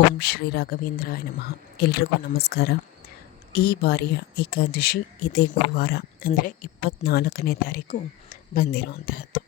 ಓಂ ಶ್ರೀ ರಾಘವೇಂದ್ರಾಯ ನಮಃ. ಎಲ್ರಿಗೂ ನಮಸ್ಕಾರ. ಈ ಬಾರಿಯ ಏಕಾದಶಿ ಇದೇ ಗುರುವಾರ, ಅಂದರೆ ಇಪ್ಪತ್ನಾಲ್ಕನೇ ತಾರೀಕು ಬಂದಿರುವಂತಹದ್ದು.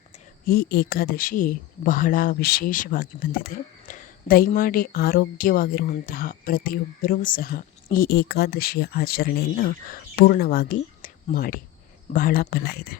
ಈ ಏಕಾದಶಿ ಬಹಳ ವಿಶೇಷವಾಗಿ ಬಂದಿದೆ. ದಯಮಾಡಿ ಆರೋಗ್ಯವಾಗಿರುವಂತಹ ಪ್ರತಿಯೊಬ್ಬರೂ ಸಹ ಈ ಏಕಾದಶಿಯ ಆಚರಣೆಯನ್ನು ಪೂರ್ಣವಾಗಿ ಮಾಡಿ. ಬಹಳ ಫಲ ಇದೆ.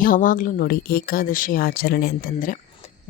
ಯಾವಾಗಲೂ ನೋಡಿ ಏಕಾದಶಿ ಆಚರಣೆ ಅಂತಂದರೆ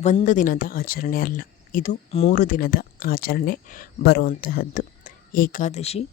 ಒಂದು ದಿನದ ಆಚರಣೆ ಅಲ್ಲ, ಇದು ಮೂರು ದಿನದ ಆಚರಣೆ ಬರುವಂತಹದ್ದು. ಏಕಾದಶಿ,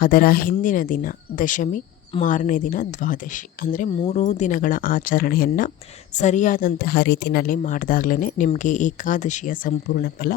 ಅದರ ಹಿಂದಿನ ದಿನ, ದಶಮಿ, ಮಾರನೇ ದಿನ, ದ್ವಾದಶಿ. ಅಂದರೆ ಮೂರು ದಿನಗಳ ಆಚರಣೆಯನ್ನು ಸರಿಯಾದಂತಹ ರೀತಿಯಲ್ಲಿ ಮಾಡಿದಾಗಲೇ ನಿಮಗೆ ಏಕಾದಶಿಯ ಸಂಪೂರ್ಣ ಫಲ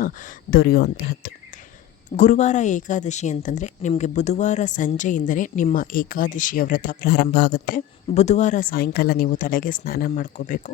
ದೊರೆಯುವಂತಹದ್ದು. ಗುರುವಾರ ಏಕಾದಶಿ ಅಂತಂದರೆ ನಿಮಗೆ ಬುಧವಾರ ಸಂಜೆಯಿಂದಲೇ ನಿಮ್ಮ ಏಕಾದಶಿಯ ವ್ರತ ಪ್ರಾರಂಭ ಆಗುತ್ತೆ. ಬುಧವಾರ ಸಾಯಂಕಾಲ ನೀವು ತಲೆಗೆ ಸ್ನಾನ ಮಾಡ್ಕೋಬೇಕು.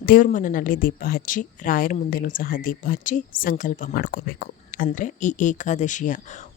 ದೇವ್ರ ಮನನಲ್ಲಿ ದೀಪ ಹಚ್ಚಿ, ರಾಯರ ಮುಂದೆನೂ ಸಹ ದೀಪ ಹಚ್ಚಿ ಸಂಕಲ್ಪ ಮಾಡ್ಕೋಬೇಕು. ಅಂದರೆ ಈ ಏಕಾದಶಿಯ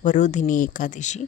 ವರೋಧಿನಿ ಏಕಾದಶಿ,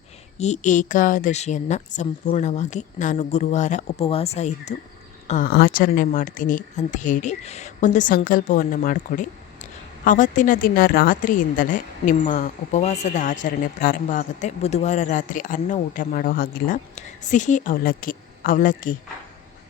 ಈ ಏಕಾದಶಿಯನ್ನು ಸಂಪೂರ್ಣವಾಗಿ ನಾನು ಗುರುವಾರ ಉಪವಾಸ ಇದ್ದು ಆಚರಣೆ ಮಾಡ್ತೀನಿ ಅಂತ ಹೇಳಿ ಒಂದು ಸಂಕಲ್ಪವನ್ನು ಮಾಡಿಕೊಡಿ. ಅವತ್ತಿನ ದಿನ ರಾತ್ರಿಯಿಂದಲೇ ನಿಮ್ಮ ಉಪವಾಸದ ಆಚರಣೆ ಪ್ರಾರಂಭ ಆಗುತ್ತೆ. ಬುಧವಾರ ರಾತ್ರಿ ಅನ್ನ ಊಟ ಮಾಡೋ ಹಾಗಿಲ್ಲ. ಸಿಹಿ ಅವಲಕ್ಕಿ ಅವಲಕ್ಕಿ,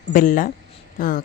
ಬೆಲ್ಲ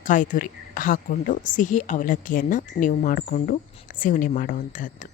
ಕಾಯಿ ತುರಿ ಹಾಕ್ಕೊಂಡು ಸಿಹಿ ಅವಲಕ್ಕಿಯನ್ನು ನೀವು ಮಾಡಿಕೊಂಡು ಸೇವನೆ ಮಾಡುವಂತಹದ್ದು.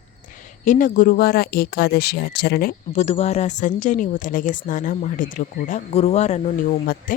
ಇನ್ನು ಗುರುವಾರ ಏಕಾದಶಿ ಆಚರಣೆ, ಬುಧವಾರ ಸಂಜೆ ನೀವು ತಲೆಗೆ ಸ್ನಾನ ಮಾಡಿದರೂ ಕೂಡ ಗುರುವಾರನೂ ನೀವು ಮತ್ತೆ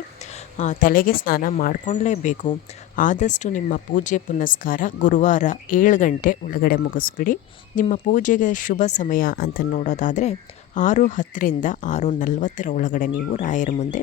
ತಲೆಗೆ ಸ್ನಾನ ಮಾಡಿಕೊಳ್ಳಲೇಬೇಕು ಆದಷ್ಟು ನಿಮ್ಮ ಪೂಜೆ ಪುನಸ್ಕಾರ ಗುರುವಾರ ಏಳು ಗಂಟೆ ಒಳಗಡೆ ಮುಗಿಸ್ಬಿಡಿ. ನಿಮ್ಮ ಪೂಜೆಗೆ ಶುಭ ಸಮಯ ಅಂತ ನೋಡೋದಾದರೆ ಆರು ಹತ್ತರಿಂದ ಆರು ನಲವತ್ತರ ಒಳಗಡೆ ನೀವು ರಾಯರ ಮುಂದೆ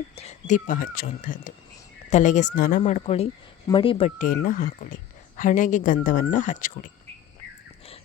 ದೀಪ ಹಚ್ಚುವಂಥದ್ದು ತಲೆಗೆ ಸ್ನಾನ ಮಾಡ್ಕೊಳ್ಳಿ, ಮಡಿ ಬಟ್ಟೆಯನ್ನು ಹಾಕೊಳ್ಳಿ, ಹಣೆಗೆ ಗಂಧವನ್ನು ಹಚ್ಕೊಳ್ಳಿ.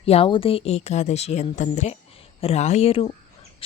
ಯಾವುದೇ ಏಕಾದಶಿ ಅಂತಂದರೆ ರಾಯರು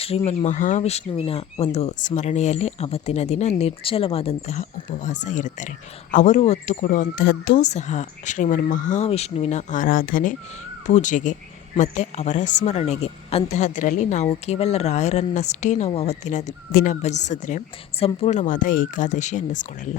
ಶ್ರೀಮನ್ ಮಹಾವಿಷ್ಣುವಿನ ಒಂದು ಸ್ಮರಣೆಯಲ್ಲಿ ಅವತ್ತಿನ ದಿನ ನಿರ್ಜಲವಾದಂತಹ ಉಪವಾಸ ಇರುತ್ತಾರೆ ಅವರು ಒತ್ತು ಕೊಡುವಂತಹದ್ದೂ ಸಹ ಶ್ರೀಮನ್ ಮಹಾವಿಷ್ಣುವಿನ ಆರಾಧನೆ, ಪೂಜೆಗೆ ಮತ್ತು ಅವರ ಸ್ಮರಣೆಗೆ. ಅಂತಹದ್ರಲ್ಲಿ ನಾವು ಕೇವಲ ರಾಯರನ್ನಷ್ಟೇ ನಾವು ಅವತ್ತಿನ ದಿನ ಭಜಿಸಿದ್ರೆ ಸಂಪೂರ್ಣವಾದ ಏಕಾದಶಿ ಅನ್ನಿಸ್ಕೊಳ್ಳಲ್ಲ.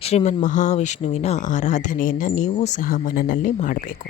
ಶ್ರೀಮನ್ ಮಹಾವಿಷ್ಣುವಿನ ಆರಾಧನೆಯನ್ನು ನೀವು ಸಹ ಮನನಲ್ಲಿ ಮಾಡಬೇಕು.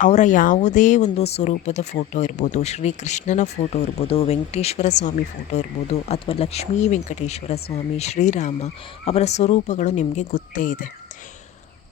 ಅವರ ಯಾವುದೇ ಒಂದು ಸ್ವರೂಪದ ಫೋಟೋ ಇರ್ಬೋದು, ಶ್ರೀಕೃಷ್ಣನ ಫೋಟೋ ಇರ್ಬೋದು, ವೆಂಕಟೇಶ್ವರ ಸ್ವಾಮಿ ಫೋಟೋ ಇರ್ಬೋದು, ಅಥವಾ ಲಕ್ಷ್ಮೀ ವೆಂಕಟೇಶ್ವರ ಸ್ವಾಮಿ ಶ್ರೀರಾಮ ಅವರ ಸ್ವರೂಪಗಳು ನಿಮಗೆ ಗೊತ್ತೇ ಇದೆ.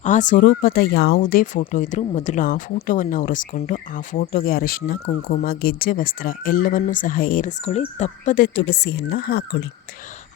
ಆ ಸ್ವರೂಪದ ಯಾವುದೇ ಫೋಟೋ ಇದ್ದರೂ ಮೊದಲು ಆ ಫೋಟೋವನ್ನು ಒರೆಸ್ಕೊಂಡು ಆ ಫೋಟೋಗೆ ಅರಿಶಿನ, ಕುಂಕುಮ, ಗೆಜ್ಜೆ, ವಸ್ತ್ರ ಎಲ್ಲವನ್ನೂ ಸಹ ಏರಿಸ್ಕೊಳ್ಳಿ. ತಪ್ಪದೆ ತುಳಸಿಯನ್ನು ಹಾಕ್ಕೊಳ್ಳಿ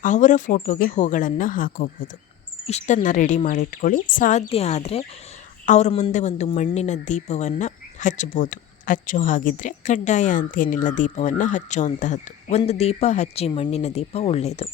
ಅವರ ಫೋಟೋಗೆ ಹೂಗಳನ್ನು ಹಾಕೋಬೋದು. ಇಷ್ಟನ್ನು ರೆಡಿ ಮಾಡಿಟ್ಕೊಳ್ಳಿ. ಸಾಧ್ಯ ಆದರೆ ಅವರ ಮುಂದೆ ಒಂದು ಮಣ್ಣಿನ ದೀಪವನ್ನು ಹಚ್ಬೋದು. ಹಚ್ಚೋ ಹಾಗಿದ್ದರೆ ಕಡ್ಡಾಯ ಅಂತೇನಿಲ್ಲ ದೀಪವನ್ನು ಹಚ್ಚುವಂತಹದ್ದು ಒಂದು ದೀಪ ಹಚ್ಚಿ ಮಣ್ಣಿನ ದೀಪ ಒಳ್ಳೆಯದು.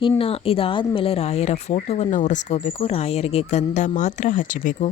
ಇನ್ನು ಇದಾದಮೇಲೆ ರಾಯರ ಫೋಟೋವನ್ನು ಒರೆಸ್ಕೋಬೇಕು, ರಾಯರಿಗೆ ಗಂಧ ಮಾತ್ರ ಹಚ್ಚಬೇಕು,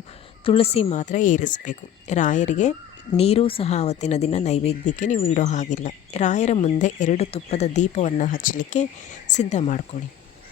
ತುಳಸಿ ಮಾತ್ರ ಏರಿಸಬೇಕು. ರಾಯರಿಗೆ ನೀರು ಸಹ ಅವತ್ತಿನ ದಿನ ನೈವೇದ್ಯಕ್ಕೆ ನೀವು ಇಡೋ ಹಾಗಿಲ್ಲ. ರಾಯರ ಮುಂದೆ ಎರಡು ತುಪ್ಪದ ದೀಪವನ್ನು ಹಚ್ಚಲಿಕ್ಕೆ ಸಿದ್ಧ ಮಾಡ್ಕೊಳ್ಳಿ.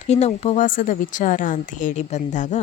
ಇನ್ನು ಉಪವಾಸದ ವಿಚಾರ ಅಂತ ಹೇಳಿ ಬಂದಾಗ,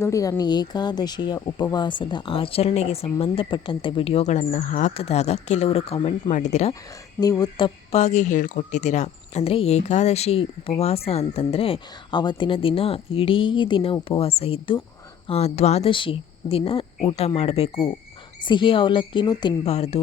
ನೋಡಿ ನಾನು ಏಕಾದಶಿಯ ಉಪವಾಸದ ಆಚರಣೆಗೆ ಸಂಬಂಧಪಟ್ಟಂಥ ವಿಡಿಯೋಗಳನ್ನು ಹಾಕಿದಾಗ ಕೆಲವರು ಕಾಮೆಂಟ್ ಮಾಡಿದ್ದೀರಾ? ನೀವು ತಪ್ಪಾಗಿ ಹೇಳ್ಕೊಟ್ಟಿದ್ದೀರಾ? ಅಂದರೆ ಏಕಾದಶಿ ಉಪವಾಸ ಅಂತಂದರೆ ಆವತ್ತಿನ ದಿನ ಇಡೀ ದಿನ ಉಪವಾಸ ಇದ್ದು ದ್ವಾದಶಿ ದಿನ ಊಟ ಮಾಡಬೇಕು. ಸಿಹಿ ಅವಲಕ್ಕಿನೂ ತಿನ್ನಬಾರ್ದು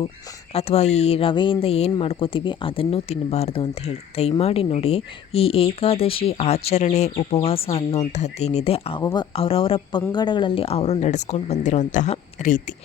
ಅಥವಾ ಈ ರವೆಯಿಂದ ಏನು ಮಾಡ್ಕೋತೀವಿ ಅದನ್ನು ತಿನ್ನಬಾರ್ದು ಅಂತ ಹೇಳಿ. ದಯಮಾಡಿ ನೋಡಿ, ಈ ಏಕಾದಶಿ ಆಚರಣೆ, ಉಪವಾಸ ಅನ್ನುವಂಥದ್ದೇನಿದೆ ಅವ ಅವರವರ ಪಂಗಡಗಳಲ್ಲಿ ಅವರು ನಡೆಸ್ಕೊಂಡು ಬಂದಿರುವಂತಹ ರೀತಿ.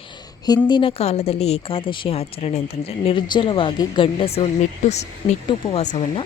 ಹಿಂದಿನ ಕಾಲದಲ್ಲಿ ಏಕಾದಶಿ ಆಚರಣೆ ಅಂತಂದರೆ ನಿರ್ಜಲವಾಗಿ ಗಂಡಸರು ನಿಟ್ಟು ನಿಟ್ಟುಪವಾಸವನ್ನು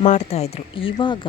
ಮಾಡ್ತಾಯಿದ್ರು ಇವಾಗ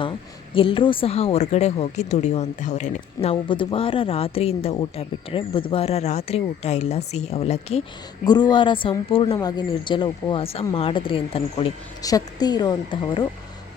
ಎಲ್ಲರೂ ಸಹ ಹೊರಗಡೆ ಹೋಗಿ ದುಡಿಯುವಂತಹವ್ರೇ ನಾವು ಬುಧವಾರ ರಾತ್ರಿಯಿಂದ ಊಟ ಬಿಟ್ಟರೆ ಬುಧವಾರ ರಾತ್ರಿ ಊಟ ಇಲ್ಲ, ಸಿಹಿ ಅವಲಕ್ಕಿ, ಗುರುವಾರ ಸಂಪೂರ್ಣವಾಗಿ ನಿರ್ಜಲ ಉಪವಾಸ ಮಾಡಿದ್ರಿ ಅಂತ ಅಂದ್ಕೊಳ್ಳಿ ಶಕ್ತಿ ಇರೋವಂತಹವರು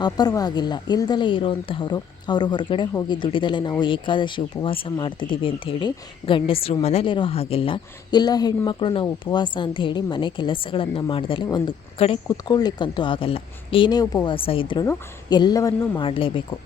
ಅಪರವಾಗಿಲ್ಲ. ಇಲ್ದಲೇ ಇರೋವಂತಹವರು ಅವರು ಹೊರಗಡೆ ಹೋಗಿ ದುಡಿದಲ್ಲೇ ನಾವು ಏಕಾದಶಿ ಉಪವಾಸ ಮಾಡ್ತಿದ್ದೀವಿ ಅಂಥೇಳಿ ಗಂಡಸರು ಮನೇಲಿರೋ ಹಾಗಿಲ್ಲ. ಇಲ್ಲ ಹೆಣ್ಮಕ್ಳು ನಾವು ಉಪವಾಸ ಅಂತ ಹೇಳಿ ಮನೆ ಕೆಲಸಗಳನ್ನು ಮಾಡ್ದಲೇ ಒಂದು ಕಡೆ ಕುತ್ಕೊಳ್ಳಿಕ್ಕಂತೂ ಆಗಲ್ಲ. ಏನೇ ಉಪವಾಸ ಇದ್ರೂ ಎಲ್ಲವನ್ನೂ ಮಾಡಲೇಬೇಕು.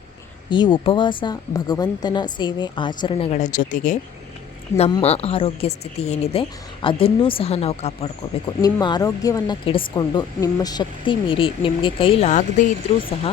ಈ ಉಪವಾಸ, ಭಗವಂತನ ಸೇವೆ, ಆಚರಣೆಗಳ ಜೊತೆಗೆ ನಮ್ಮ ಆರೋಗ್ಯ ಸ್ಥಿತಿ ಏನಿದೆ ಅದನ್ನೂ ಸಹ ನಾವು ಕಾಪಾಡ್ಕೋಬೇಕು. ನಿಮ್ಮ ಆರೋಗ್ಯವನ್ನು ಕೆಡಿಸ್ಕೊಂಡು ನಿಮ್ಮ ಶಕ್ತಿ ಮೀರಿ ನಿಮಗೆ ಕೈಲಾಗದೇ ಇದ್ದರೂ ಸಹ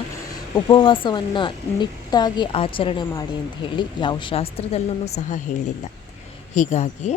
ಉಪವಾಸವನ್ನು ನಿಟ್ಟಾಗಿ ಆಚರಣೆ ಮಾಡಿ ಅಂತ ಹೇಳಿ ಯಾವ ಶಾಸ್ತ್ರದಲ್ಲೂ ಸಹ ಹೇಳಿಲ್ಲ. ಹೀಗಾಗಿ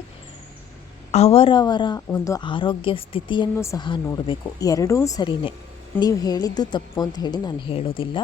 ಅವರವರ ಒಂದು ಆರೋಗ್ಯ ಸ್ಥಿತಿಯನ್ನು ಸಹ ನೋಡಬೇಕು. ಎರಡೂ ಸರಿಯೇ ನೀವು ಹೇಳಿದ್ದು ತಪ್ಪು ಅಂತ ಹೇಳಿ ನಾನು ಹೇಳೋದಿಲ್ಲ.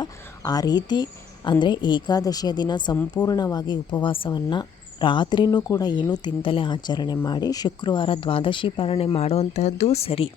ಆ ರೀತಿ ಅಂದರೆ ಏಕಾದಶಿಯ ದಿನ ಸಂಪೂರ್ಣವಾಗಿ ಉಪವಾಸವನ್ನು ರಾತ್ರಿಯೂ ಕೂಡ ಏನೂ ತಿಂತಲೇ ಆಚರಣೆ ಮಾಡಿ, ಶುಕ್ರವಾರ ದ್ವಾದಶಿ ಪಾಲನೆ ಮಾಡುವಂತಹದ್ದು ಸರಿ.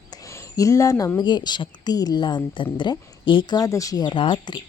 ಇಲ್ಲ, ನಮಗೆ ಶಕ್ತಿ ಇಲ್ಲ ಅಂತಂದರೆ ಏಕಾದಶಿಯ ರಾತ್ರಿ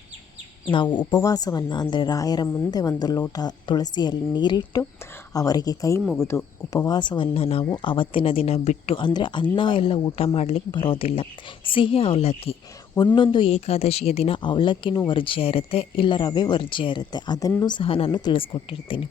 ನಾವು ಉಪವಾಸವನ್ನು ಅಂದರೆ ರಾಯರ ಮುಂದೆ ಒಂದು ಲೋಟ ತುಳಸಿಯಲ್ಲಿ ನೀರಿಟ್ಟು ಅವರಿಗೆ ಕೈ ಮುಗಿದು ಉಪವಾಸವನ್ನು ನಾವು ಅವತ್ತಿನ ದಿನ ಬಿಟ್ಟು ಅಂದರೆ ಅನ್ನ ಎಲ್ಲ ಊಟ ಮಾಡಲಿಕ್ಕೆ ಬರೋದಿಲ್ಲ. ಸಿಹಿ ಅವಲಕ್ಕಿ ಒಂದೊಂದು ಏಕಾದಶಿಯ ದಿನ ಅವಲಕ್ಕಿನೂ ವರ್ಜ್ಯ ಇರುತ್ತೆ, ಇಲ್ಲ ರವೆ ವರ್ಜ್ಯ ಇರುತ್ತೆ. ಅದನ್ನು ಸಹ ನಾನು ತಿಳಿಸ್ಕೊಟ್ಟಿರ್ತೀನಿ.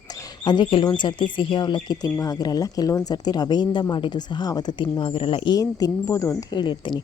ಅಂದರೆ ಕೆಲವೊಂದು ಸರ್ತಿ ಸಿಹಿ ಅವಲಕ್ಕಿ ತಿನ್ನೋ ಆಗಿರಲ್ಲ ಕೆಲವೊಂದು ಸರ್ತಿ ರವೆಯಿಂದ ಮಾಡಿದ್ದು ಸಹ ಅವತ್ತು ತಿನ್ನೋ ಆಗಿರಲ್ಲ ಏನು ತಿನ್ಬೋದು ಅಂತ ಹೇಳಿರ್ತೀನಿ.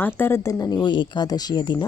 ಆ ಥರದ್ದನ್ನು ನೀವು ಏಕಾದಶಿಯ ದಿನ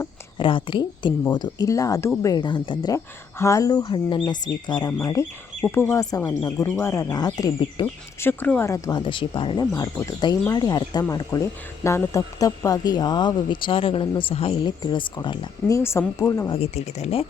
ರಾತ್ರಿ ತಿನ್ಬೋದು. ಇಲ್ಲ, ಅದು ಬೇಡ ಅಂತಂದರೆ ಹಾಲು ಹಣ್ಣನ್ನು ಸ್ವೀಕಾರ ಮಾಡಿ ಉಪವಾಸವನ್ನು ಗುರುವಾರ ರಾತ್ರಿ ಬಿಟ್ಟು ಶುಕ್ರವಾರ ದ್ವಾದಶಿ ಪಾಲನೆ ಮಾಡ್ಬೋದು. ದಯಮಾಡಿ ಅರ್ಥ ಮಾಡ್ಕೊಳ್ಳಿ. ನಾನು ತಪ್ಪು ತಪ್ಪಾಗಿ ಯಾವ ವಿಚಾರಗಳನ್ನು ಸಹ ಇಲ್ಲಿ ತಿಳಿಸ್ಕೊಡಲ್ಲ. ನೀವು ಸಂಪೂರ್ಣವಾಗಿ ತಿಳಿದಲ್ಲೇ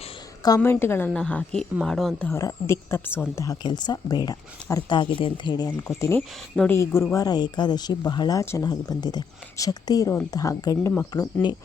ಕಾಮೆಂಟ್ಗಳನ್ನು ಹಾಕಿ ಮಾಡುವಂತಹವರ ದಿಕ್ ತಪ್ಪಿಸುವಂತಹ ಕೆಲಸ ಬೇಡ. ಅರ್ಥ ಆಗಿದೆ ಅಂತ ಹೇಳಿ ಅನ್ಕೋತೀನಿ. ನೋಡಿ, ಈ ಗುರುವಾರ ಏಕಾದಶಿ ಬಹಳ ಚೆನ್ನಾಗಿ ಬಂದಿದೆ. ಶಕ್ತಿ ಇರುವಂತಹ ಗಂಡು ಮಕ್ಕಳು ನಿ,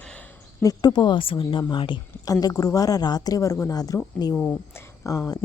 ನಿಟ್ಟುಪವಾಸವನ್ನು ಮಾಡಿ. ಅಂದರೆ ಗುರುವಾರ ರಾತ್ರಿವರೆಗೂನಾದರೂ ನೀವು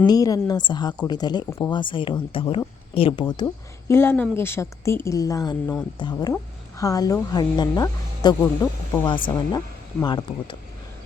ನೀರನ್ನು ಸಹ ಕುಡಿದಲೇ ಉಪವಾಸ ಇರುವಂತಹವರು ಇರ್ಬೋದು. ಇಲ್ಲ, ನಮಗೆ ಶಕ್ತಿ ಇಲ್ಲ ಅನ್ನೋವಂತಹವರು ಹಾಲು, ಹಣ್ಣನ್ನು ತಗೊಂಡು ಉಪವಾಸವನ್ನು ಮಾಡಬಹುದು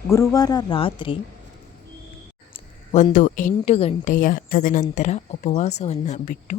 ಗುರುವಾರ ರಾತ್ರಿ ಒಂದು ಎಂಟು ಗಂಟೆಯ ತದನಂತರ ಉಪವಾಸವನ್ನು ಬಿಟ್ಟು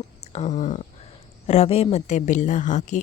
ರವೆ ಮತ್ತು ಬೆಲ್ಲ ಹಾಕಿ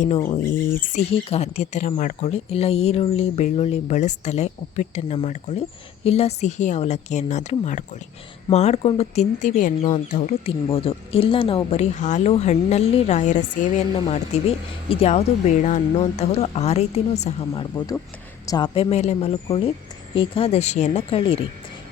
ಏನು ಈ ಸಿಹಿ ಖಾದ್ಯ ಥರ ಮಾಡ್ಕೊಳ್ಳಿ, ಇಲ್ಲ ಈರುಳ್ಳಿ, ಬೆಳ್ಳುಳ್ಳಿ ಬಳಸ್ತಲೇ ಉಪ್ಪಿಟ್ಟನ್ನು ಮಾಡ್ಕೊಳ್ಳಿ, ಇಲ್ಲ ಸಿಹಿ ಅವಲಕ್ಕಿಯನ್ನಾದರೂ ಮಾಡ್ಕೊಳ್ಳಿ. ಮಾಡಿಕೊಂಡು ತಿಂತೀವಿ ಅನ್ನೋವಂಥವ್ರು ತಿನ್ಬೋದು. ಇಲ್ಲ ನಾವು ಬರೀ ಹಾಲು ಹಣ್ಣಲ್ಲಿ ರಾಯರ ಸೇವೆಯನ್ನು ಮಾಡ್ತೀವಿ, ಇದ್ಯಾವುದು ಬೇಡ ಅನ್ನೋವಂಥವ್ರು ಆ ರೀತಿಯೂ ಸಹ ಮಾಡ್ಬೋದು. ಚಾಪೆ ಮೇಲೆ ಮಲ್ಕೊಳ್ಳಿ, ಏಕಾದಶಿಯನ್ನು ಕಳೀರಿ.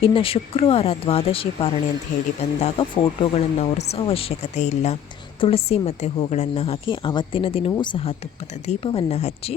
ಇನ್ನು ಶುಕ್ರವಾರ ದ್ವಾದಶಿ ಪಾರಣೆ ಅಂತ ಹೇಳಿ ಬಂದಾಗ ಫೋಟೋಗಳನ್ನು ಒರೆಸೋ ಅವಶ್ಯಕತೆ ಇಲ್ಲ. ತುಳಸಿ ಮತ್ತು ಹೂಗಳನ್ನು ಹಾಕಿ ಅವತ್ತಿನ ದಿನವೂ ಸಹ ತುಪ್ಪದ ದೀಪವನ್ನು ಹಚ್ಚಿ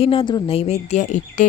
ಏನಾದರೂ ನೈವೇದ್ಯ ಇಟ್ಟೇ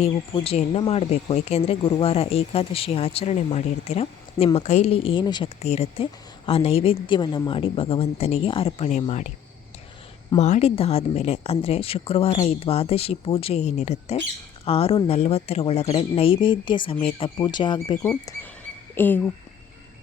ನೀವು ಪೂಜೆಯನ್ನು ಮಾಡಬೇಕು. ಏಕೆಂದರೆ ಗುರುವಾರ ಏಕಾದಶಿ ಆಚರಣೆ ಮಾಡಿರ್ತೀರ, ನಿಮ್ಮ ಕೈಲಿ ಏನು ಶಕ್ತಿ ಇರುತ್ತೆ ಆ ನೈವೇದ್ಯವನ್ನು ಮಾಡಿ ಭಗವಂತನಿಗೆ ಅರ್ಪಣೆ ಮಾಡಿ. ಮಾಡಿದ್ದಾದಮೇಲೆ, ಅಂದರೆ ಶುಕ್ರವಾರ ಈ ದ್ವಾದಶಿ ಪೂಜೆ ಏನಿರುತ್ತೆ, ಆರು ನಲವತ್ತರ ಒಳಗಡೆ ನೈವೇದ್ಯ ಸಮೇತ ಪೂಜೆ ಆಗಬೇಕು. ಈ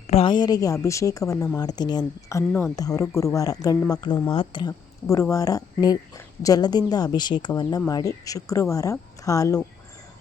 ರಾಯರಿಗೆ ಅಭಿಷೇಕವನ್ನು ಮಾಡ್ತೀನಿ ಅನ್ ಅನ್ನೋವಂಥವರು ಗುರುವಾರ. ಗಂಡು ಮಕ್ಕಳು ಮಾತ್ರ ಗುರುವಾರ ನಿ, ಜಲದಿಂದ ಅಭಿಷೇಕವನ್ನು ಮಾಡಿ ಶುಕ್ರವಾರ ಹಾಲು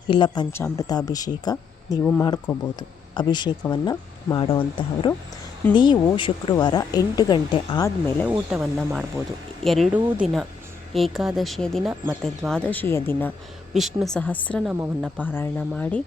ಇಲ್ಲ ಪಂಚಾಮೃತ ಅಭಿಷೇಕ ನೀವು ಮಾಡ್ಕೋಬೋದು. ಅಭಿಷೇಕವನ್ನು ಮಾಡೋವಂತಹವರು ನೀವು ಶುಕ್ರವಾರ ಎಂಟು ಗಂಟೆ ಆದಮೇಲೆ ಊಟವನ್ನು ಮಾಡ್ಬೋದು. ಎರಡೂ ದಿನ, ಏಕಾದಶಿಯ ದಿನ ಮತ್ತು ದ್ವಾದಶಿಯ ದಿನ ವಿಷ್ಣು ಸಹಸ್ರನಾಮವನ್ನು ಪಾರಾಯಣ ಮಾಡಿ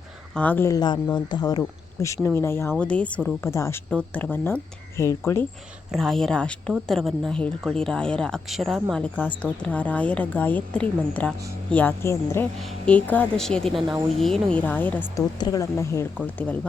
ಆಗಲಿಲ್ಲ ಅನ್ನುವಂತಹವರು ವಿಷ್ಣುವಿನ ಯಾವುದೇ ಸ್ವರೂಪದ ಅಷ್ಟೋತ್ತರವನ್ನು ಹೇಳ್ಕೊಳ್ಳಿ. ರಾಯರ ಅಷ್ಟೋತ್ತರವನ್ನು ಹೇಳ್ಕೊಳ್ಳಿ. ರಾಯರ ಅಕ್ಷರ, ಮಾಲಿಕಾ ಸ್ತೋತ್ರ, ರಾಯರ ಗಾಯತ್ರಿ ಮಂತ್ರ. ಯಾಕೆ ಅಂದರೆ ಏಕಾದಶಿಯ ದಿನ ನಾವು ಏನು ಈ ರಾಯರ ಸ್ತೋತ್ರಗಳನ್ನು ಹೇಳ್ಕೊಳ್ತೀವಲ್ವ?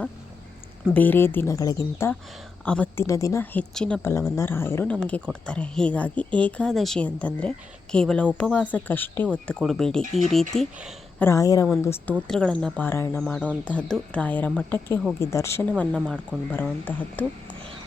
ಬೇರೆ ದಿನಗಳಿಗಿಂತ ಅವತ್ತಿನ ದಿನ ಹೆಚ್ಚಿನ ಫಲವನ್ನು ರಾಯರು ನಮಗೆ ಕೊಡ್ತಾರೆ. ಹೀಗಾಗಿ ಏಕಾದಶಿ ಅಂತಂದರೆ ಕೇವಲ ಉಪವಾಸಕ್ಕಷ್ಟೇ ಒತ್ತು ಕೊಡಬೇಡಿ. ಈ ರೀತಿ ರಾಯರ ಒಂದು ಸ್ತೋತ್ರಗಳನ್ನು ಪಾರಾಯಣ ಮಾಡುವಂತಹದ್ದು, ರಾಯರ ಮಠಕ್ಕೆ ಹೋಗಿ ದರ್ಶನವನ್ನು ಮಾಡ್ಕೊಂಡು ಬರುವಂತಹದ್ದು,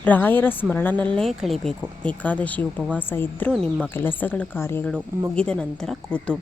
ರಾಯರ ಸ್ಮರಣನಲ್ಲೇ ಕಳಿಬೇಕು. ಏಕಾದಶಿ ಉಪವಾಸ ಇದ್ದರೂ ನಿಮ್ಮ ಕೆಲಸಗಳ ಕಾರ್ಯಗಳು ಮುಗಿದ ನಂತರ ಕೂತು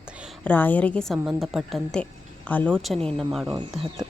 ರಾಯರಿಗೆ ಸಂಬಂಧಪಟ್ಟಂತೆ ಆಲೋಚನೆಯನ್ನು ಮಾಡುವಂತಹದ್ದು.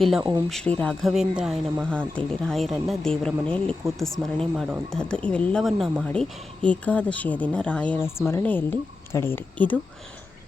ಇಲ್ಲ, ಓಂ ಶ್ರೀ ರಾಘವೇಂದ್ರಾಯ ನಮಃ ಅಂತೇಳಿ ರಾಯರನ್ನು ದೇವರ ಮನೆಯಲ್ಲಿ ಕೂತು ಸ್ಮರಣೆ ಮಾಡುವಂತಹದ್ದು, ಇವೆಲ್ಲವನ್ನು ಮಾಡಿ ಏಕಾದಶಿಯ ದಿನ ರಾಯರ ಸ್ಮರಣೆಯಲ್ಲಿ ಕಳೆಯಿರಿ ಇದು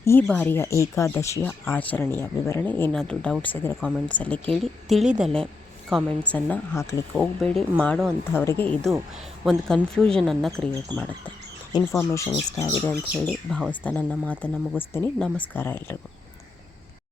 ಈ ಬಾರಿಯ ಏಕಾದಶಿಯ ಆಚರಣೆಯ ವಿವರಣೆ. ಏನಾದರೂ ಡೌಟ್ಸ್ ಇದ್ದರೆ ಕಾಮೆಂಟ್ಸಲ್ಲಿ ಕೇಳಿ. ತಿಳಿದಲೆ ಕಾಮೆಂಟ್ಸನ್ನು ಹಾಕ್ಲಿಕ್ಕೆ ಹೋಗಬೇಡಿ. ಮಾಡೋ ಅಂಥವರಿಗೆ ಇದು ಒಂದು ಕನ್ಫ್ಯೂಷನನ್ನು ಕ್ರಿಯೇಟ್ ಮಾಡುತ್ತೆ. ಇನ್ಫಾರ್ಮೇಷನ್ ಇಷ್ಟ ಆಗಿದೆ ಅಂತ ಹೇಳಿ ಭಾವಿಸ್ತಾ ನನ್ನ ಮಾತನ್ನು ಮುಗಿಸ್ತೀನಿ. ನಮಸ್ಕಾರ ಎಲ್ರಿಗೂ.